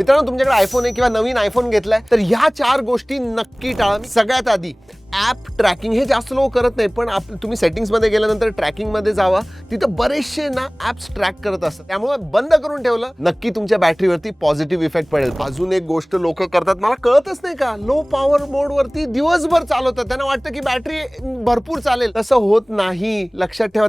मित्रांनो, तुमच्याकडे आयफोन आहे किंवा नवीन आयफोन घेतलाय, तर ह्या चार गोष्टी नक्की टाळा. सगळ्यात आधी ॲप ट्रॅकिंग हे जास्त लोक करत नाही, पण आप तुम्ही सेटिंग्समध्ये गेल्यानंतर ट्रॅकिंगमध्ये जावा. तिथं बरेचसे ना ॲप्स ट्रॅक करत असतात. त्यामुळे बंद करून ठेवलं, नक्की तुमच्या बॅटरीवरती पॉझिटिव्ह इफ़ेक्ट पडेल. अजून एक गोष्ट लोक करतात, मला कळतच नाही का? लो पॉवर मोडवरती दिवसभर चालवतात. त्यांना वाटतं की बॅटरी भरपूर चालेल. तसं होत नाही. लक्षात ठेवा,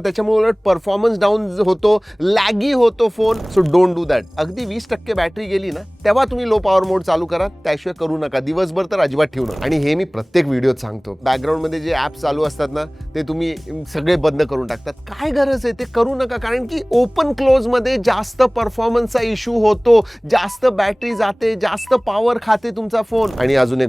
त्याच्यामुळे उलट परफॉर्मन्स डाऊन होतो लॅगी होतो phone so don't do that अगदी वीस टक्के बॅटरी गेली ना तेव्हा तुम्ही लो पॉवर मोड चालू करा. त्याशिवाय करू नका. दिवसभर तर अजिबात ठेवू नका. आणि हे मी प्रत्येक व्हिडिओत सांगतो. बॅकग्राऊंडमध्ये जे ॲप चालू असतात ना ते तुम्ही सगळे बंद करून टाकतात. काय गरज आहे? ते करू नका. कारण की ओपन क्लोजमध्ये जास्त परफॉर्मन्सचा इश्यू होतो. जास्त बॅटरी जाते. जास्त पॉवर खाते तुमचा फोन आणि अजून एक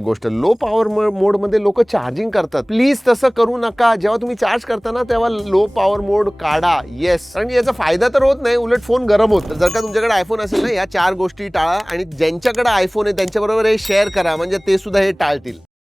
गोष्ट. लो पॉवर मोडमध्ये लोक चार्जिंग करतात. प्लीज तसं करू नका. जेव्हा तुम्ही चार्ज करता ना तेव्हा लो पॉवर मोड काढा. येस कारण याचा फायदा तर होत नाही. उलट फोन गरम होत. जर का तुमच्याकडे आयफोन असेल ना या चार गोष्टी टाळा. आणि आणि ज्यांच्याकडे आयफोन आहे त्यांच्याबरोबर हे शेअर करा. म्हणजे ते सुद्धा हे टाळतील.